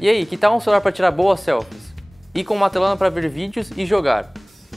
E aí, que tal um celular para tirar boas selfies? E com uma telona para ver vídeos e jogar?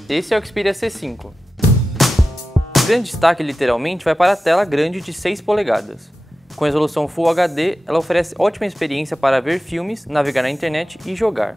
Esse é o Xperia C5. O grande destaque literalmente vai para a tela grande de 6 polegadas. Com resolução Full HD, ela oferece ótima experiência para ver filmes, navegar na internet e jogar.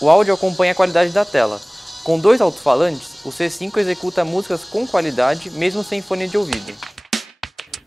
O áudio acompanha a qualidade da tela. Com dois alto-falantes, o C5 executa músicas com qualidade mesmo sem fone de ouvido.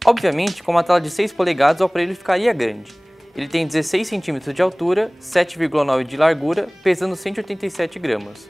Obviamente, com uma tela de 6 polegadas o aparelho ficaria grande, ele tem 16 cm de altura, 7,9 de largura, pesando 187 gramas.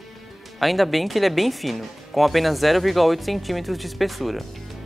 Ainda bem que ele é bem fino, com apenas 0,8 cm de espessura.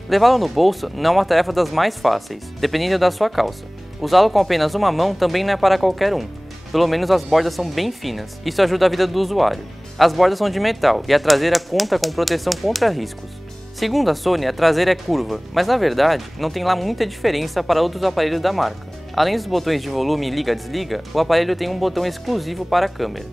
Levá-lo no bolso não é uma tarefa das mais fáceis, dependendo da sua calça. Usá-lo com apenas uma mão também não é para qualquer um, pelo menos as bordas são bem finas, isso ajuda a vida do usuário. As bordas são de metal e a traseira conta com proteção contra riscos. Segundo a Sony, a traseira é curva, mas na verdade não tem lá muita diferença para outros aparelhos da marca. Além dos botões de volume liga-desliga, o aparelho tem um botão exclusivo para a câmera.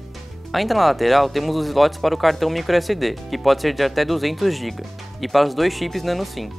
Ainda na lateral temos os slots para o cartão microSD, que pode ser de até 200 GB, e para os dois chips nano SIM.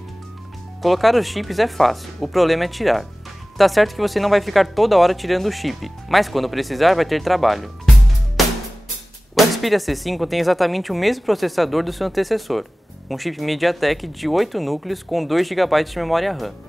Colocar os chips é fácil, o problema é tirar. Tá certo que você não vai ficar toda hora tirando o chip, mas quando precisar vai ter trabalho. O Xperia C5 tem exatamente o mesmo processador do seu antecessor, um chip MediaTek de 8 núcleos com 2 GB de memória RAM.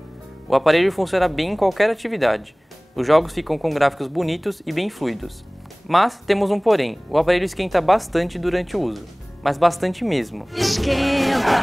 O aparelho funciona bem em qualquer atividade. Os jogos ficam com gráficos bonitos e bem fluidos. Mas temos um porém, o aparelho esquenta bastante durante o uso. Mas bastante mesmo. Esquenta!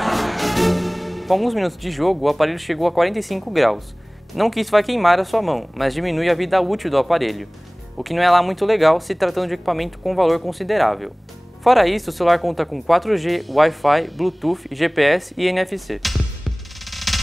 Com alguns minutos de jogo, o aparelho chegou a 45 graus. Não que isso vai queimar a sua mão, mas diminui a vida útil do aparelho, o que não é lá muito legal se tratando de equipamento com valor considerável. Fora isso, o celular conta com 4G, Wi-Fi, Bluetooth, GPS e NFC.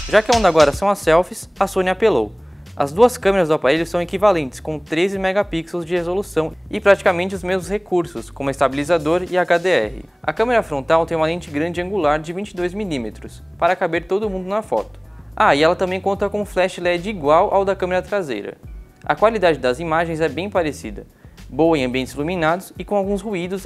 Já que a onda agora são as selfies, a Sony apelou. As duas câmeras do aparelho são equivalentes, com 13 megapixels de resolução e praticamente os mesmos recursos, como estabilizador e HDR. A câmera frontal tem uma lente grande angular de 22mm, para caber todo mundo na foto. Ah, e ela também conta com um flash LED igual ao da câmera traseira. A qualidade das imagens é bem parecida, boa em ambientes iluminados e com alguns ruídos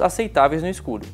aceitáveis no escuro.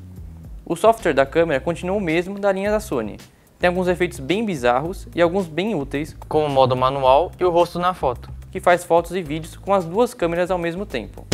O software da câmera continua o mesmo da linha da Sony, tem alguns efeitos bem bizarros e alguns bem úteis, como o modo manual e o rosto na foto, que faz fotos e vídeos com as duas câmeras ao mesmo tempo.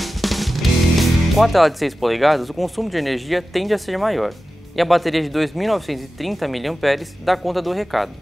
Com a tela de 6 polegadas, o consumo de energia tende a ser maior, e a bateria de 2.930 mAh dá conta do recado.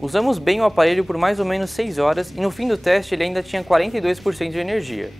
Usamos bem o aparelho por mais ou menos 6 horas e no fim do teste ele ainda tinha 42% de energia.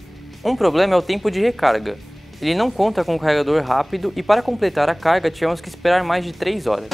Um problema é o tempo de recarga. Ele não conta com um carregador rápido e para completar a carga tivemos que esperar mais de 3 horas.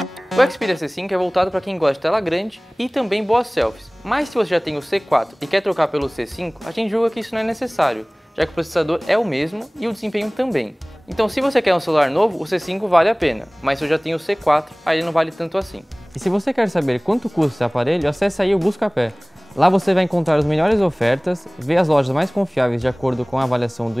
O Xperia C5 é voltado para quem gosta de tela grande e também boas selfies, mas se você já tem o C4 e quer trocar pelo C5, a gente julga que isso não é necessário, já que o processador é o mesmo e o desempenho também. Então se você quer um celular novo, o C5 vale a pena, mas se eu já tenho o C4, aí ele não vale tanto assim. E se você quer saber quanto custa esse aparelho, acesse aí o Buscapé. Lá você vai encontrar as melhores ofertas, ver as lojas mais confiáveis de acordo com a avaliação do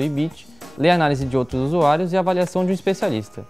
IBIT, ler análise de outros usuários e avaliação de um especialista.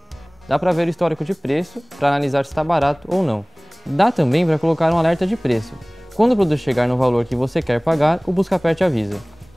Dá para ver o histórico de preço para analisar se está barato ou não. Dá também para colocar um alerta de preço. Quando o produto chegar no valor que você quer pagar, o Buscapé te avisa.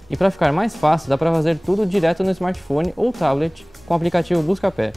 E para ficar mais fácil, dá para fazer tudo direto no smartphone ou tablet com o aplicativo Buscapé.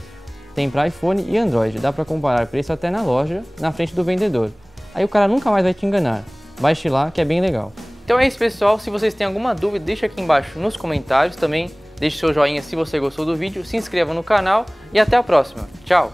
Tem para iPhone e Android, dá para comparar preço até na loja, na frente do vendedor. Aí o cara nunca mais vai te enganar. Baixe lá que é bem legal. Então é isso pessoal, se vocês têm alguma dúvida, deixa aqui embaixo nos comentários também. Deixe seu joinha se você gostou do vídeo, se inscreva no canal e até a próxima. Tchau!